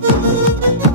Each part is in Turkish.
Música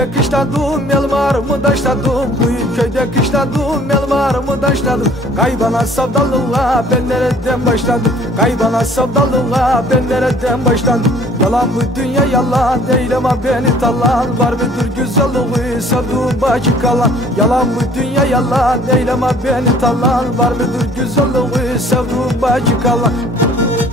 köyde kışladım elmarımı daşladım Bu köyde kışladım elmarımı daşladım Kaybana sevdallığa ben nereden başladım? Kaybana sevdallığa ben nereden başladım? Yalan bu dünya yalan eyleme beni talan. Var mıdır güzelliği sevduğum bacı kalan? Yalan bu dünya yalan eyleme beni talan. Var mıdır güzelliği sevduğum bacı kalan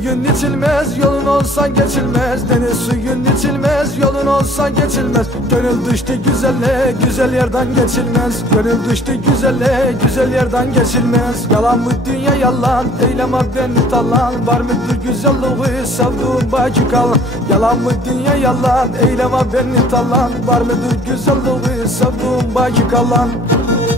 suyun içilmez yolun olsa geçilmez. Deniz suyun içilmez yolun olsa geçilmez. Gönül düştü güzelle güzel yerden geçilmez. Gönül düştü güzelle güzel yerden geçilmez. Yalan bu dünya yalan. Eyleme beni talan. Var mıdır güzelliği sevduğum bacı kalan. Yalan bu dünya yalan. Eyleme beni talan. Var mıdır güzelliği sevduğum bacı kalan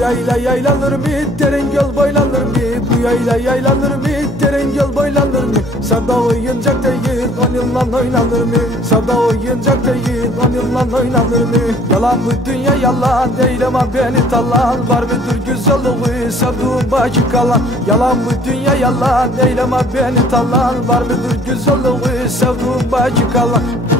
Bu yayla yaylanır mı? Derin göl boylanır mı? Bu yayla yaylanır mı? Derin göl boylanır mı? Sevda oyuncak değil, onunla oynanır mı? Sevda oyuncak değil, onunla oynanır mı? Yalan bu dünya yalan, eyleme beni talan Var mıdır güzelliği, sevduğum bacı kalan Yalan bu dünya yalan, eyleme beni talan Var mıdır güzelliği, sevduğum bacı kalan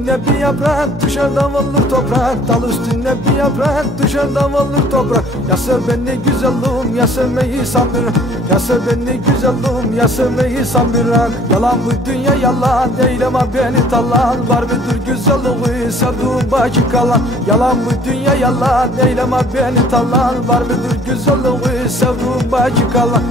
üstünde bir yaprak dışarıda vurulur toprak. Dal üstünde bir yaprak dışarıda vurulur toprak. Ya sev beni güzelliğim ya sevmeyi sandır Ya sev beni güzelliğim ya sevmeyi sandır Yalan bu dünya yalan eyleme beni talan Var mıdır güzelliği sevduğum bacı kalan. Yalan bu dünya yalan eyleme beni talan Var mıdır güzelliği sevduğum bacı kalan